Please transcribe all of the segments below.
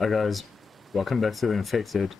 Hi guys, welcome back to the Infected.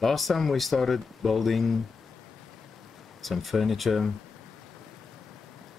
Last time we started building some furniture,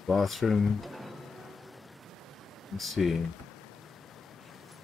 bathroom. Let's see.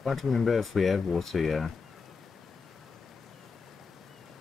Can't remember if we have water here.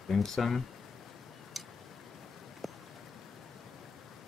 Think some.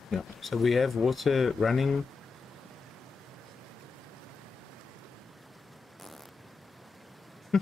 Yeah, so we have water running Uh,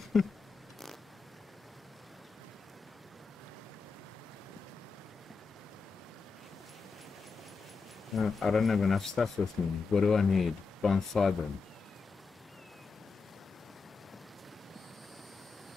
I don't have enough stuff with me. What do I need? Plant fiber.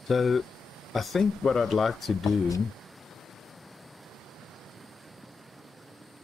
So, I think what I'd like to do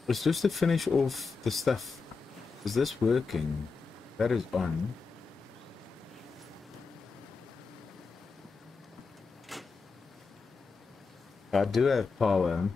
is just to finish off the stuff. Is this working? That is on. I do have power.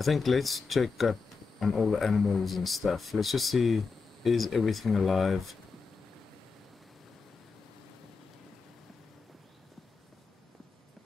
I think let's check up on all the animals and stuff. Let's just see, is everything alive?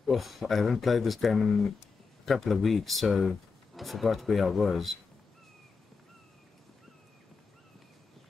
Oh, I haven't played this game in a couple of weeks, so I forgot where I was.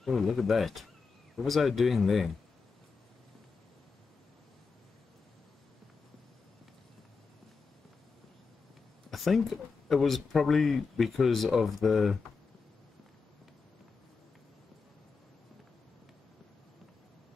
Oh, look at that. What was I doing there? I think it was probably because of the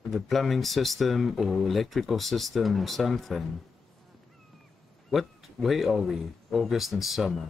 the plumbing system or electrical system or something. What way are we? August and summer.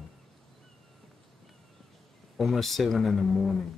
Almost seven in the morning.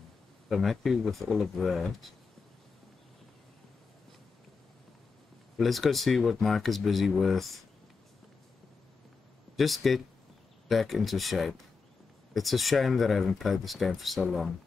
I'm happy with all of that. Let's go see what Mike is busy with. Just get back into shape. It's a shame that I haven't played this game for so long.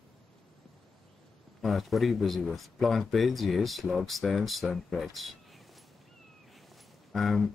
Alright, what are you busy with? Plant beds, yes. Log stands, stone crates. Um,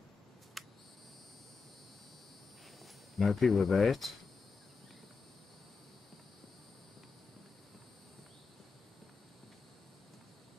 I'm happy with that.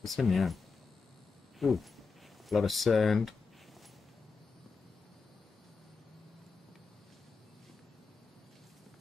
What's in here? Ooh, a lot of sand.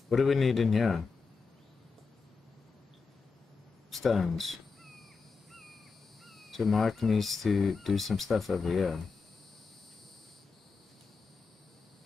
What do we need in here? Stones. So Mark needs to do some stuff over here.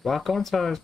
Why can't I?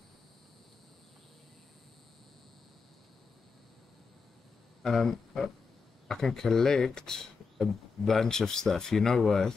Um, uh, I can collect a bunch of stuff. You know what?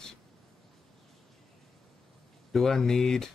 Do I need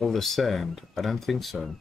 all the sand? I don't think so.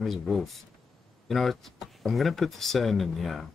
There's a wolf. You know what? I'm gonna put the sand in here.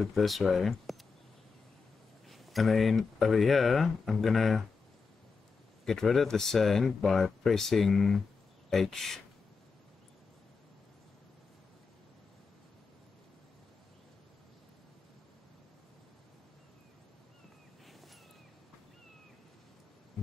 It this way. And then over here, I'm gonna get rid of the sand by pressing H.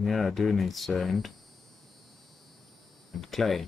Yeah, I do need sand. And clay.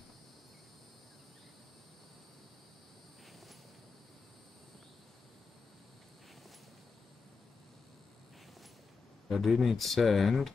I do need sand.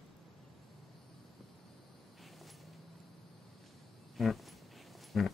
Hmm. Hmm. Yeah. Yeah.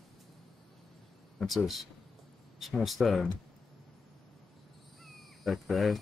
What's this? Small stone. Like that.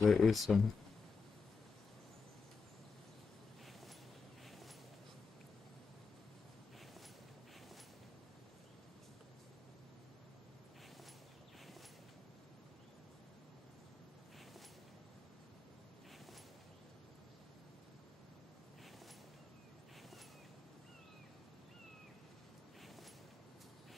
There is some.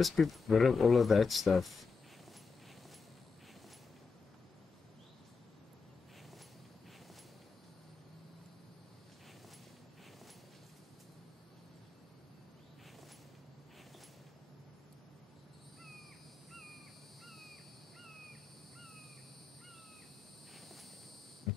Let's get rid of all of that stuff.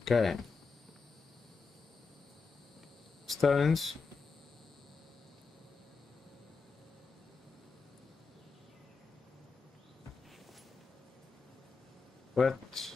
Okay. Stones. What?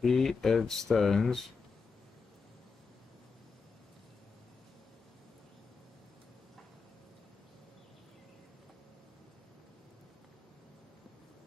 Three eight stones.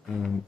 Um,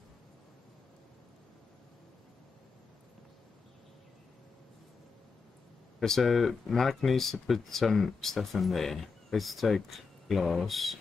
so Mike needs to put some stuff in there. Let's take glass.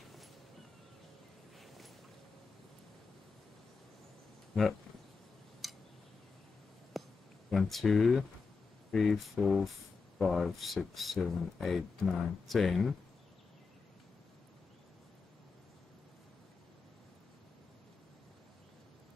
No. One, two, three, four, five, six, seven, eight, nine, ten.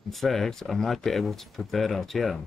In fact, I might be able to put that out here.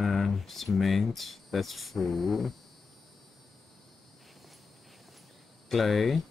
Uh, cement, that's full. Clay.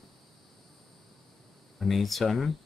I need some.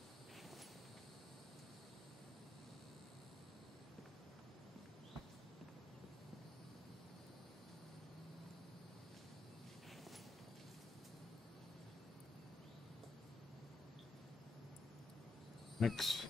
Next.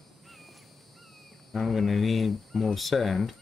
I'm gonna need more sand.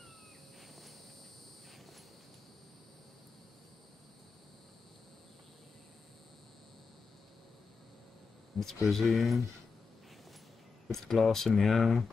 It's busy. With glass in here.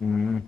Mm.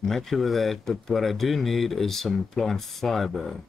I'm happy with that, but what I do need is some plant fiber.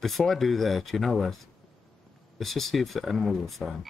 Before I do that, you know what? Let's just see if the animals are fine.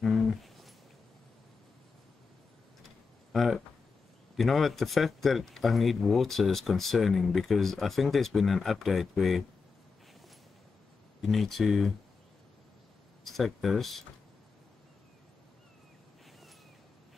Hmm. Uh, you know what? The fact that I need water is concerning because I think there's been an update where you need to take this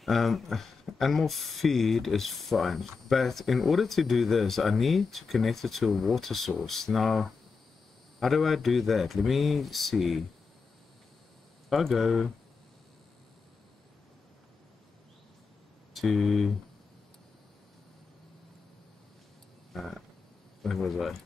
Um, animal feed is fine, but in order to do this, I need to connect it to a water source. Now, how do I do that? Let me see. I go to... Uh, where was I?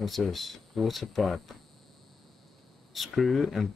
What's this? Water pipe. Screw and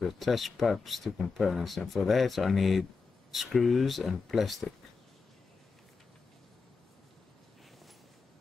attach pipes to components and for that I need screws and plastic.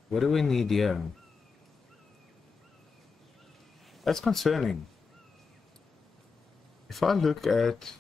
What do we need here? That's concerning. If I look at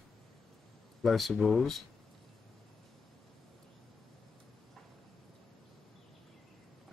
Placeables.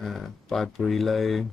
Uh, pipe relay.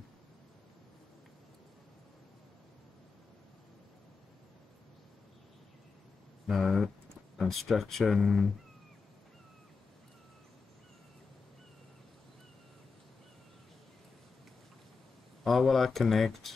No. Construction. How will I connect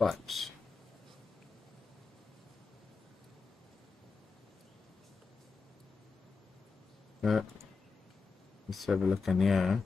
pipes? Uh, let's have a look in here.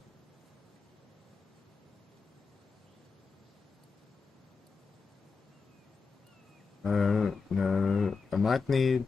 Uh, no, I might need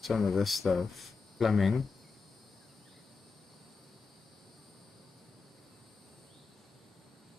some of this stuff. Plumbing.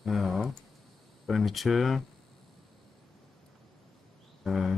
Now, furniture. Uh,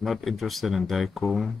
not interested in decor.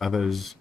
Others.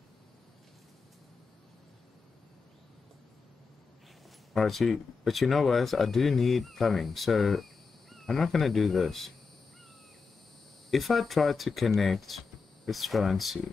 Alright, you, but you know what? I do need plumbing, so I'm not gonna do this. If I try to connect, let's try and see.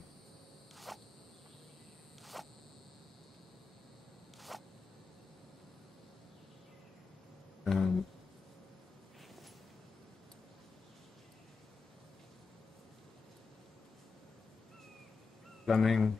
Um, plumbing.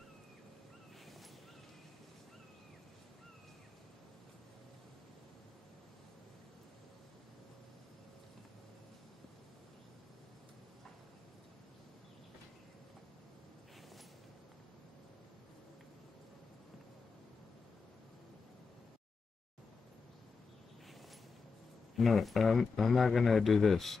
No, um, I'm not gonna do this.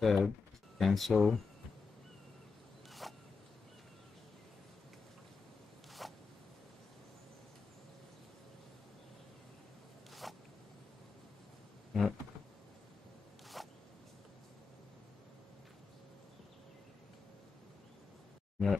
Tab, cancel. No. No.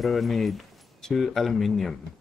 Do I need? Two aluminium.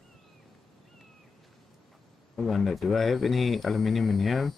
Do I have any aluminium in here?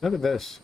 Look at this.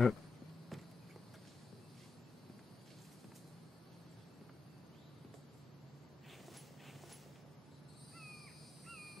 Oh.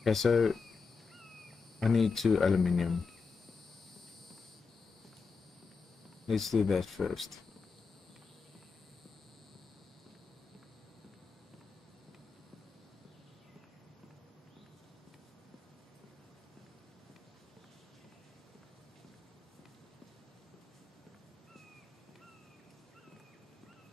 Okay, so I need two aluminium. Let's do that first.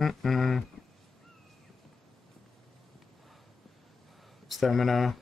Mm-mm. Stamina.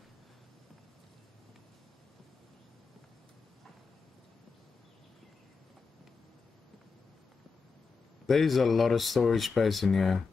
There's a lot of storage space in here.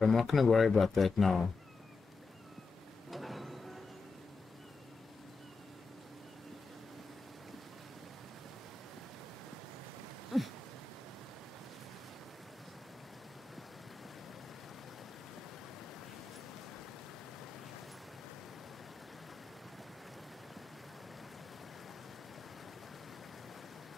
I'm not going to worry about that now.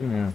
Yeah.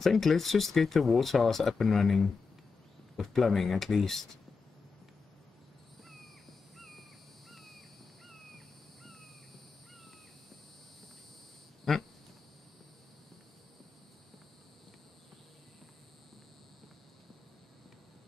I think let's just get the water house up and running with plumbing at least. Hmm.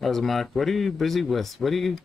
How's Mark? What are you busy with? What are you...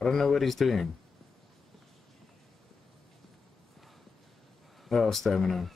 I don't know what he's doing. Oh, stamina.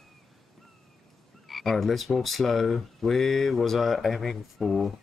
Alright, let's walk slow. Where was I aiming for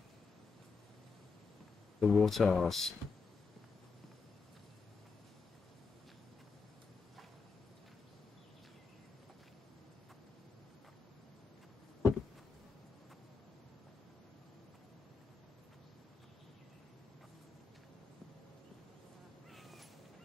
the water house?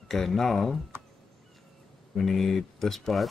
Okay, now we need this pipe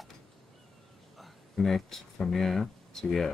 connect from here to yeah.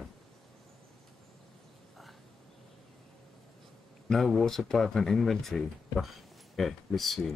No water pipe and inventory. Okay, let's see.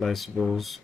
Placeables.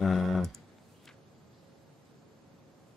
Uh,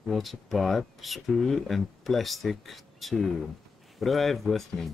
water pipe, screw, and plastic too. What do I have with me?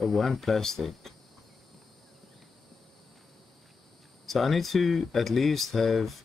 Oh, one plastic. So I need to at least have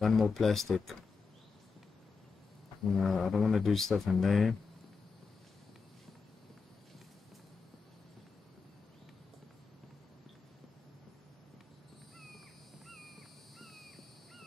one more plastic. No, I don't want to do stuff in there.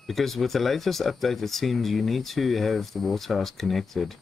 Because with the latest update, it seems you need to have the water house connected.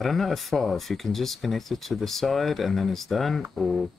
I don't know how far, if you can just connect it to the side and then it's done, or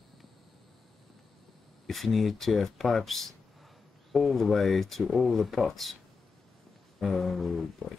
if you need to have pipes all the way to all the pots. Oh boy.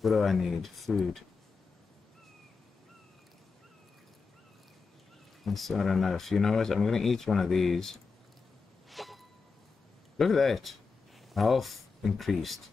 What do I need? Food. So I don't know. If you know what, I'm gonna eat one of these. Look at that. Health increased.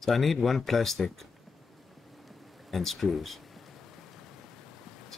So I need one plastic and screws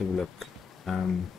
have a look. Um,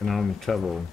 now I'm in trouble.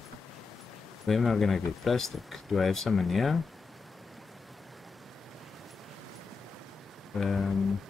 Where am I gonna get plastic? Do I have some in here? Um,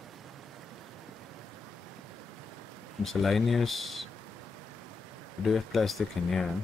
miscellaneous. I do have plastic in here.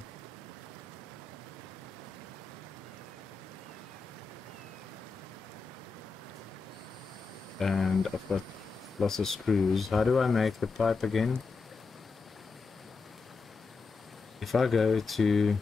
And I've got lots of screws. How do I make the pipe again? If I go to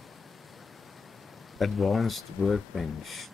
advanced workbench,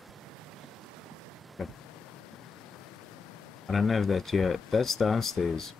I don't have that yet. That's downstairs.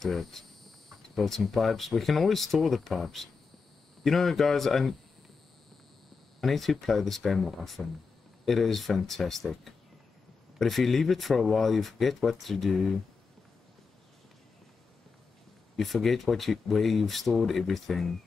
Do it build some pipes. We can always store the pipes. You know, guys, I, I need to play this game more often. It is fantastic. But if you leave it for a while, you forget what to do. You forget what you where you've stored everything.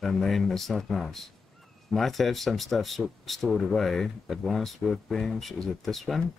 And then it's not nice. Might have some stuff so stored away. Advanced workbench. Is it this one?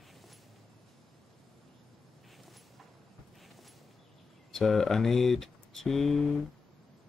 So I need two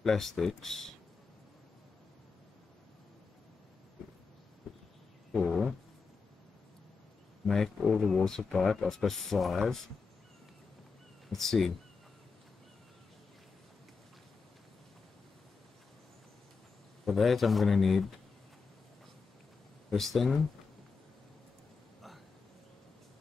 plastics. Four. Make all the water pipe. I've got five. Let's see. For that I'm gonna need this thing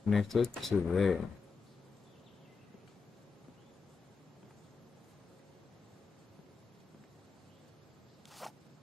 connected to there.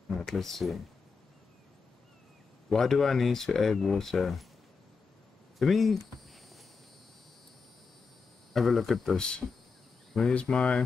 Right, let's see. Why do I need to add water? Let me have a look at this. Where's my...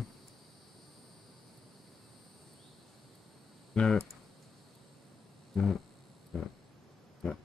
No. No. No. no.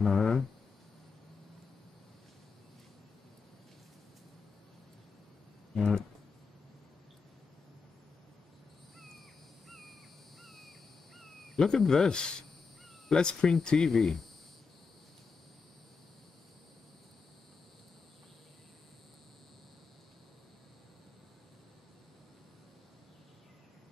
No. No. Look at this. Let's print TV.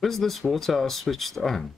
is this water switched on?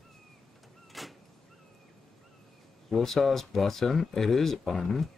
Water's bottom, it is on.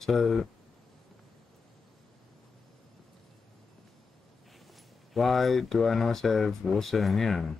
So why do I not have water in here?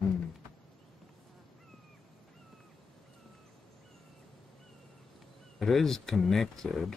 Hmm. It is connected.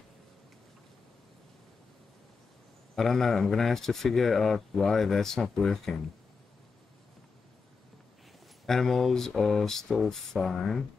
I don't know, I'm gonna have to figure out why that's not working. Animals are still fine.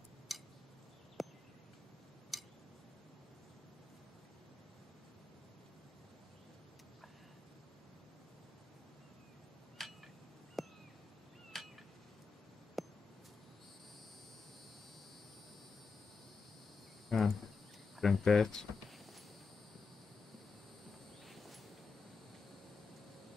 Drink that.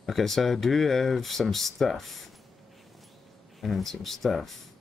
Okay, so I do have some stuff. And some stuff.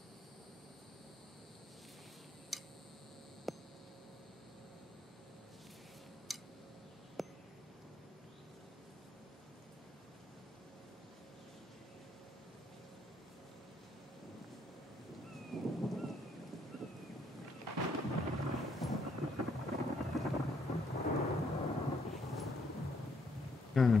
Hmm.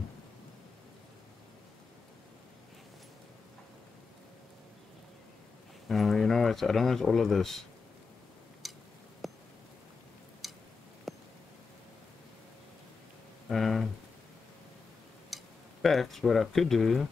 What? I don't want all of this. Uh, fact, what I could do,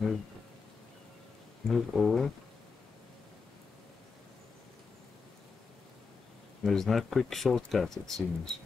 move, move all. There's no quick shortcut, it seems.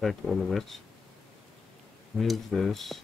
Take all of it. Move this.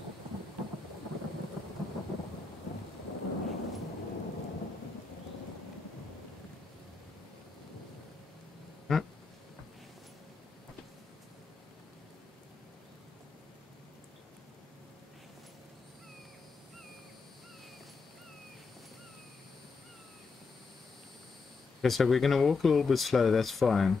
Okay, so we're gonna walk a little bit slow, that's fine.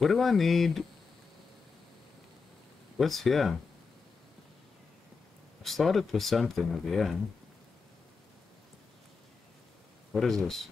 What do I need? What's here? I started with something over here. What is this?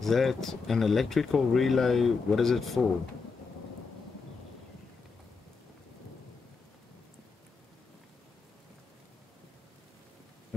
Is that an electrical relay? What is it for?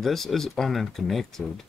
This is on and connected.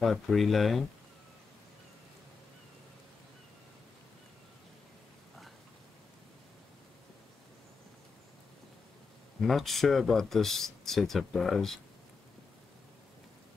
Pipe relay. Not sure about this setup guys.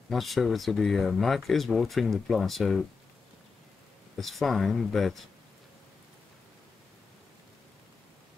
Not sure what to do here. Mike is watering the plant, so it's fine, but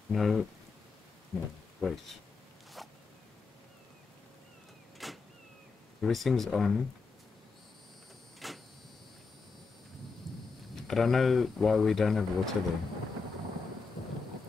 no, no, wait. Everything's on. I don't know why we don't have water there.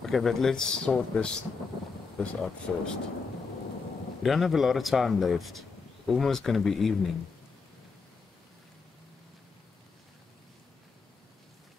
Okay, but let's sort this this out first. We don't have a lot of time left. Almost gonna be evening.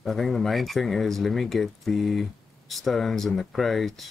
I think the main thing is let me get the stones and the crate.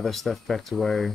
Other stuff packed away.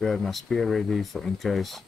We have my spear ready for in case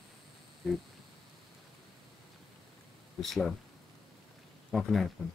too, too slow. Not gonna happen.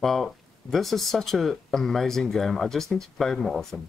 Well, this is such an amazing game. I just need to play it more often.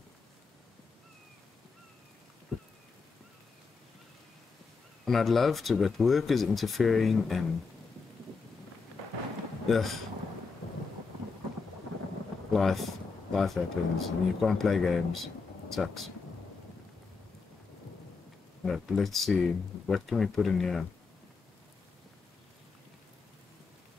And I'd love to, but work is interfering and... Ugh. Life. Life happens and you can't play games. It sucks. Right, let's see. What can we put in here?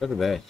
Look at that.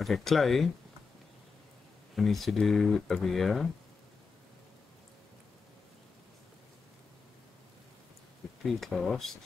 Okay, clay. We need to do over here. Repeat lost.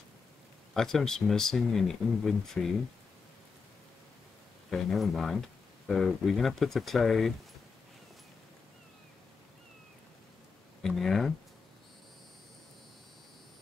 Items missing in inventory. Okay, never mind. So we're gonna put the clay in here.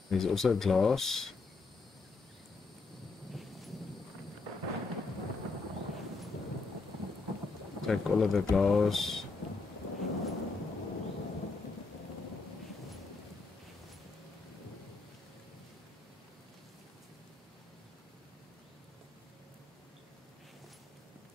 There's also glass. Take all of the glass.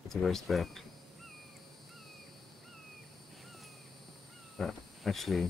Put the rest back. Uh, actually,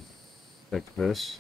like this.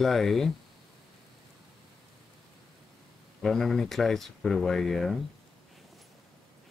clay. I don't have any clay to put away here.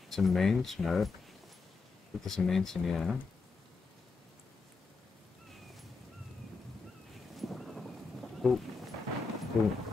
Cement, no. Put the cement in here. Oh. Oh.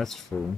That's full.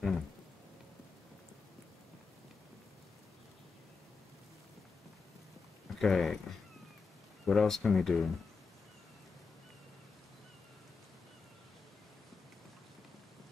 Hmm. Okay. What else can we do?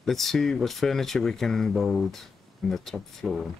Let's see what furniture we can build in the top floor.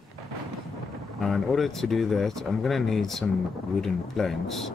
Now, in order to do that, I'm gonna need some wooden planks.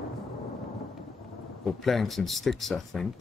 Or planks and sticks, I think.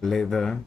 Leather.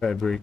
Fabric.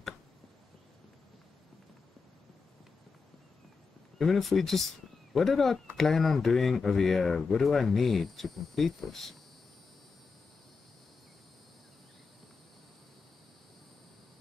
Even if we just... What did I plan on doing over here? What do I need to complete this?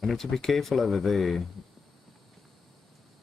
I need to be careful over there.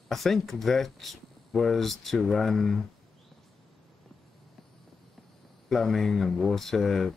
I think that was to run plumbing and water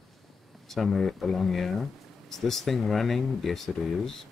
somewhere along here. Is this thing running? Yes, it is.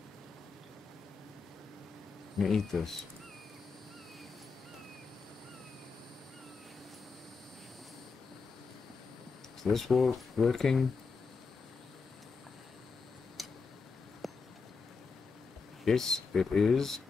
Let me eat this. Is this work working? Yes, it is.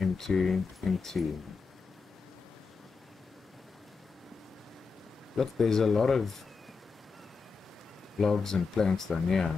Empty, empty. Look, there's a lot of logs and planks down here.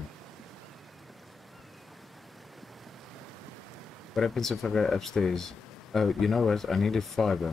What happens if I go upstairs? Oh, you know what? I needed fiber.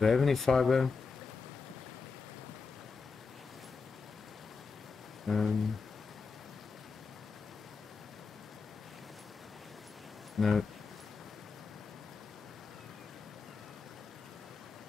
Do I have any fiber? Um. No.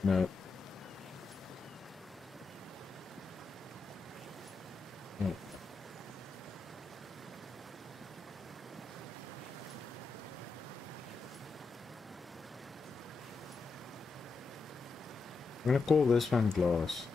No. I'm gonna call this one glass.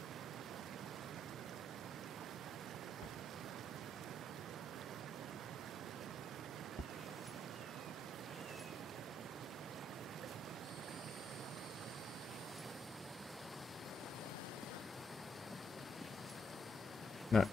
No.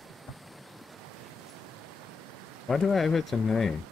Why do I have it in name?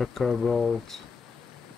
for cobalt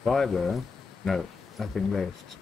fiber. No, nothing left.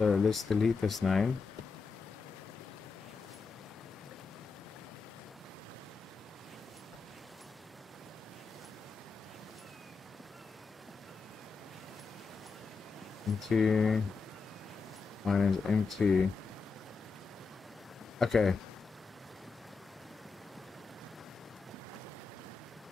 So let's delete this name. Empty. Mine is empty. Okay.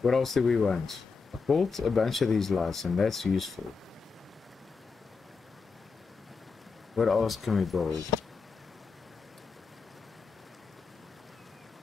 What else do we want? Built a bunch of these lights and that's useful. What else can we build?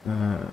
Uh,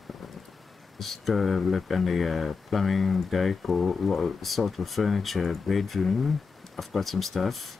let's go look under uh, plumbing, decor, what sort of furniture, bedroom. I've got some stuff.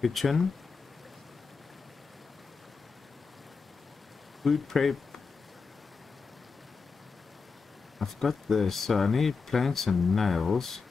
Kitchen. Food prep. I've got this, so I need planks and nails.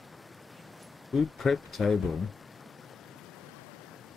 Food prep table.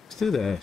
Let's do that.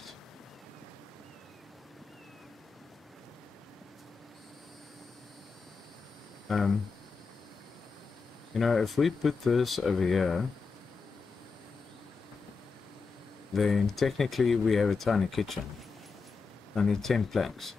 Um, you know, if we put this over here, then technically we have a tiny kitchen. Need 10 planks.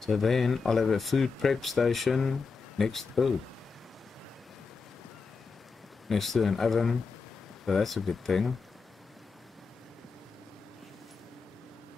So then I'll have a food prep station next oh next to an oven. So that's a good thing.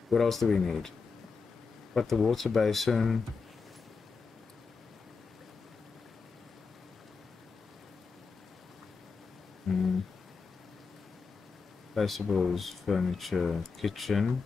What else do we need? Got the water basin. Hmm. Placeables, furniture, kitchen.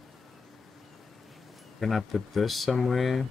Can I put this somewhere?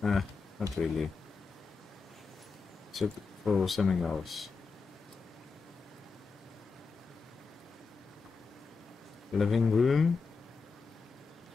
Ah, not really. So for something else. Living room.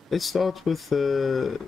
Let's start with the uh,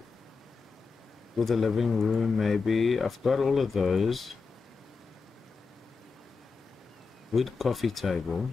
with the living room maybe. I've got all of those. Wood coffee table.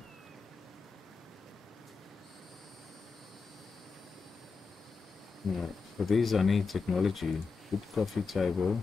For these I need technology. Good coffee table.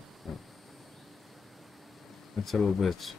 That's a little bit.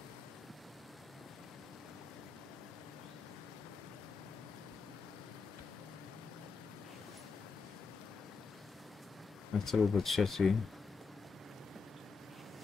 That's a little bit shitty.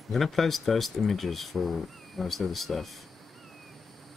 I'm gonna place ghost images for most of the stuff.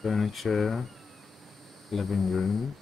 Furniture, living room.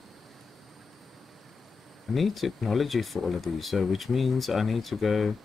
I need technology for all of these, so which means I need to go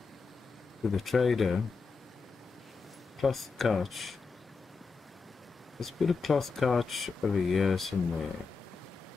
to the trader. Cloth couch. Let's put a cloth couch over here somewhere,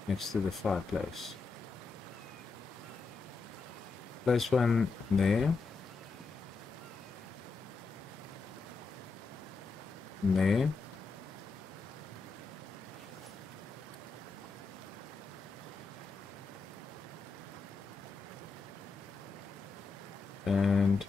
next to the fireplace. Place one there. There. And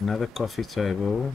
another coffee table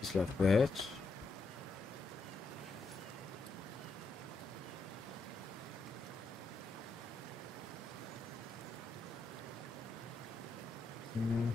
just like that. Mm.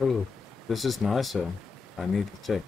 oh this is nicer. I need to check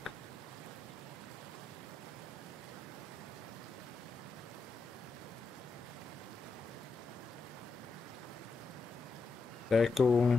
Tackle.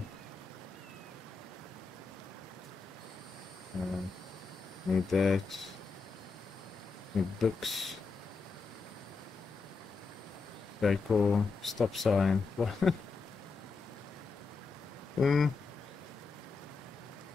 Uh, need that. Need books. Tackle. Stop sign. um,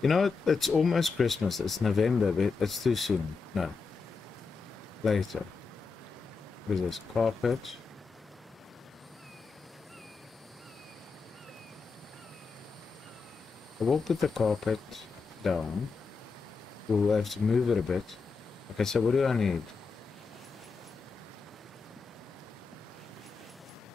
you know, it's almost Christmas. It's November, but it's too soon. No. Later. Is this? Carpet. I will put the carpet down. We'll have to move it a bit. Okay, so what do I need?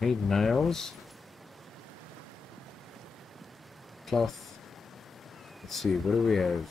Need nails. Cloth. Let's see, what do we have?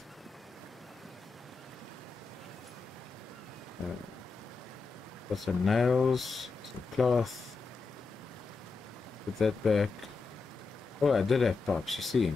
Uh, got some nails, some cloth. Put that back. Oh, I did have pipes, you see.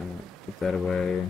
Uh, put that away.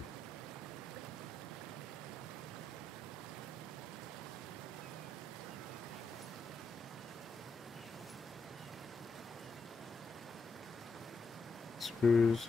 Screws.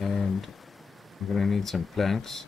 And I'm gonna need some planks.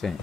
Let's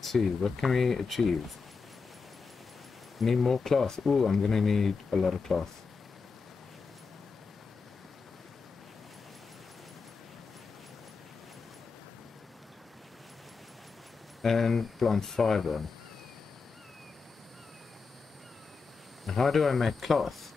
see, what can we achieve? Need more cloth. Ooh, I'm gonna need a lot of cloth. And plant fiber. How do I make cloth?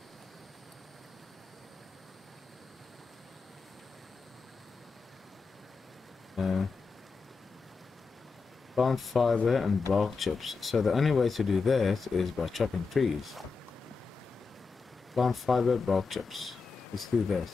Uh, plant fiber and bark chips. So the only way to do that is by chopping trees. Plant fiber, bark chips. Let's do that.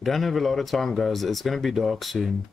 We don't have a lot of time, guys. It's going to be dark soon.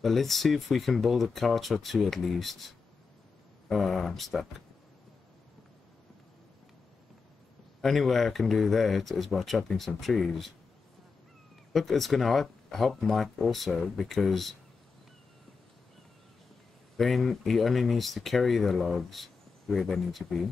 But let's see if we can build a couch or two at least. Oh, I'm stuck. Only way I can do that is by chopping some trees. Look, it's going to help Mike also because then he only needs to carry the logs where they need to be.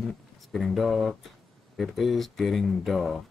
Mm, it's getting dark. It is getting dark.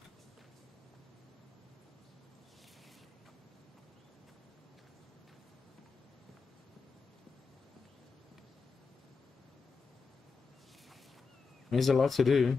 There's a lot to do.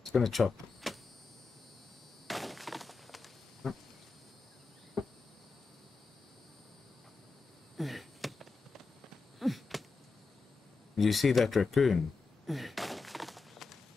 It's gonna chop. You see that raccoon?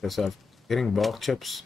Guess I'm getting bark chips.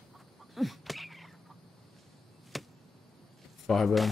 Fiber.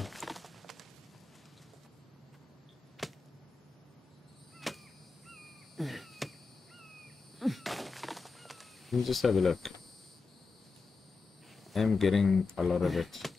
Let me just have a look. I'm getting a lot of it.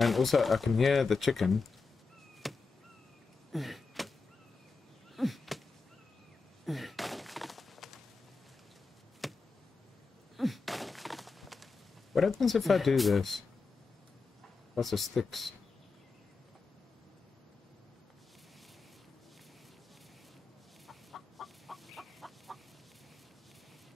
And also, I can hear the chicken. What happens if I do this? Lots of sticks.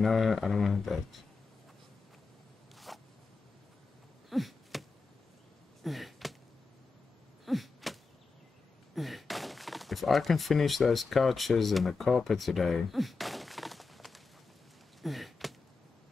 No, I don't want that. If I can finish those couches and the carpet today,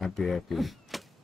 I'd be happy.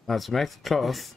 Now to make the cloth.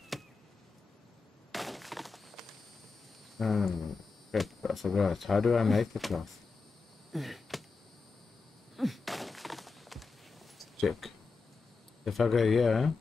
Oh, I forgot. How do I make the cloth? Check. If I go here,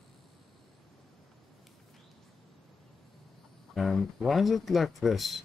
um, why is it like this?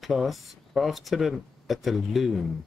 Cloth crafted at the loom.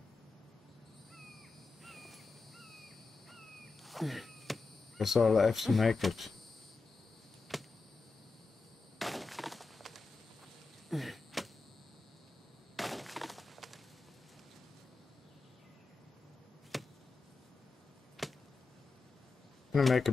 That's all I'll have to make it.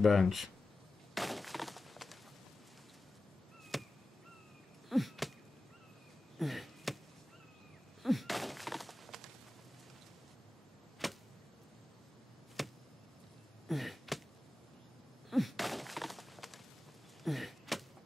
the bench.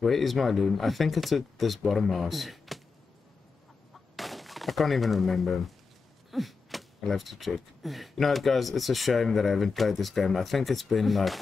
Where is my loot? I think it's at this bottom house. I can't even remember. I'll have to check. You know what, guys? It's a shame that I haven't played this game. I think it's been like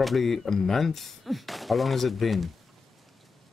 Probably a month? How long has it been?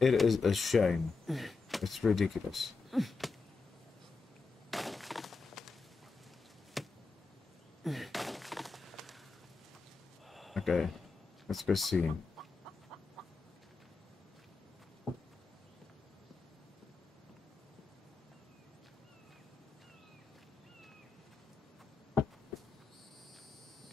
It is a shame. It's ridiculous. Okay, let's go see. Mm.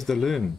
Where is the loom?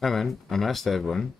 Oh man, I must have one.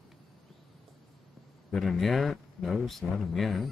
Is it in here? No, it's not in here.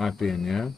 Might be in here.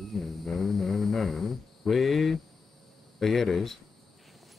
No, no, no. Where? Oh, here it is.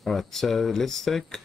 Alright, so let's take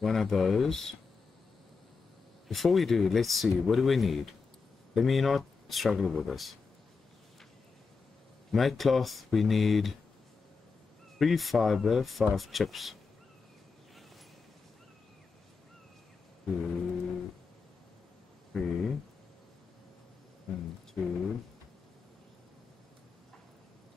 one of those. Before we do, let's see, what do we need? Let me not struggle with this. Make cloth, we need three fiber, five chips. Two, three, and two.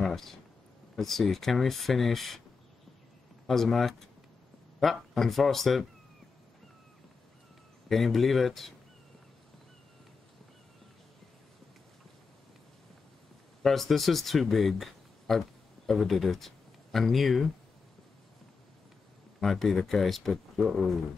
Alright. Let's see. Can we finish? How's Mac? Ah, I'm faster. Can you believe it? Guys, this is too big. I overdid it. I knew might be the case, but uh -oh.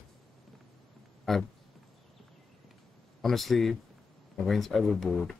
I honestly I went overboard.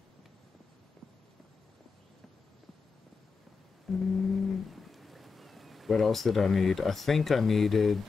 What else did I need? I think I needed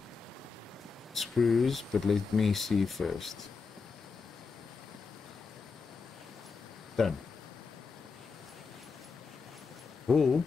screws, but let me see first. Done. Wool.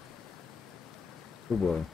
Good boy.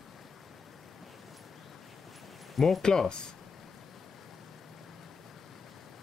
More cloth.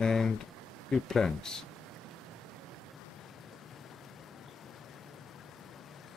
And two planks.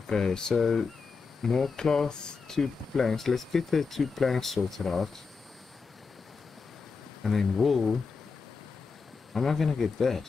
Okay, so more cloth, two planks. Let's get the two planks sorted out. And then wool. Am I going to get that?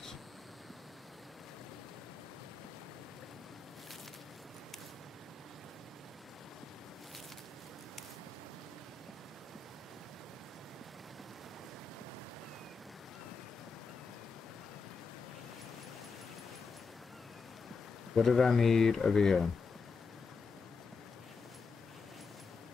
What did I need over here?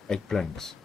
Eight planks.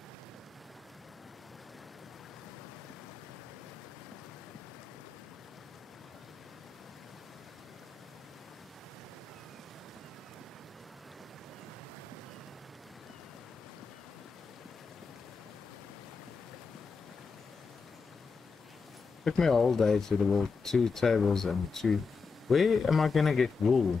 Took me all day to the do two tables and two. Where am I gonna get wool?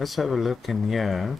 Let's have a look in here.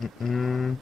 Mm -mm.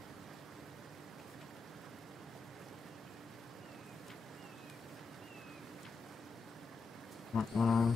-uh.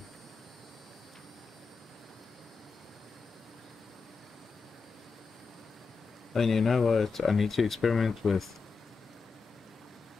And you know what? I need to experiment with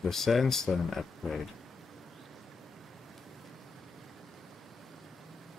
the sandstone upgrade.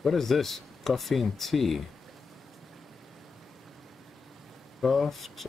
What is this? Coffee and tea. Craft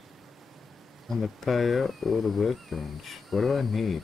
on the player or the workbench. What do I need?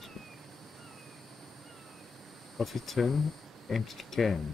Coffee tin, empty can.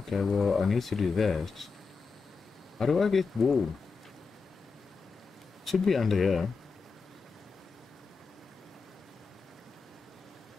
Okay, well, I need to do that. How do I get wool? Should be under here.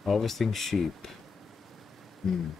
Harvesting sheep. Hmm.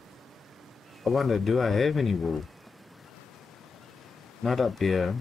I wonder, do I have any wool? not up here.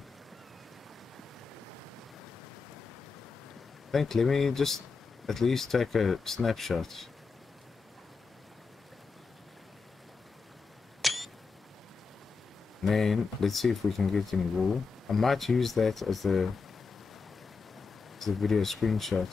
I think let me just at least take a snapshot. then let's see if we can get any wool. I might use that as the as a video screenshot.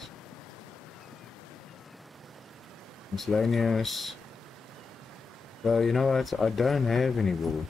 Miscellaneous. Well, you know what? I don't have any wool.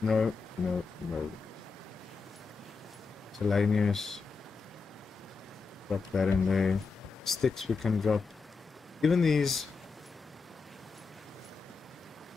No, no, no. Miscellaneous. Drop that in there. Sticks we can drop. Even these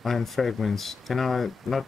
iron fragments. Can I not...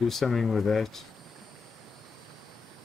do something with that?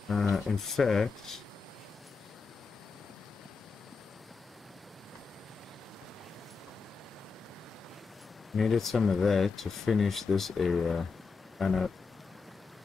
Uh, in fact... Needed some of that to finish this area. And up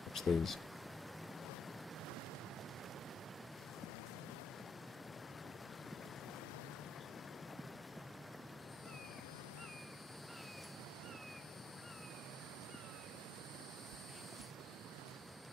upstairs.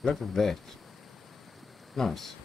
Look at that. Nice.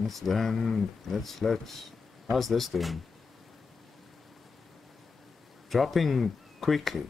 Let's then, let's, let's, how's this doing? Dropping quickly.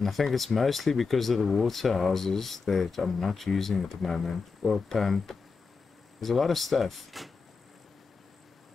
And I think it's mostly because of the water houses that I'm not using at the moment. Or pump. There's a lot of stuff.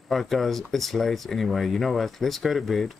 Alright guys, it's late anyway. You know what? Let's go to bed.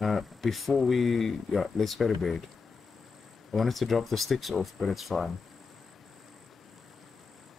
Uh, before we... Yeah, let's go to bed. I wanted to drop the sticks off, but it's fine.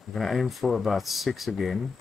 I'm to aim for about 6 again.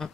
I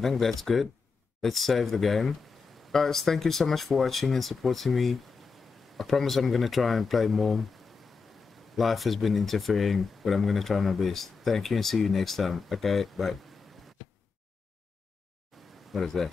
think that's good. Let's save the game. Guys, thank you so much for watching and supporting me. I promise I'm to try and play more. Life has been interfering, but I'm to try my best. Thank you and see you next time. Okay, bye. What is that?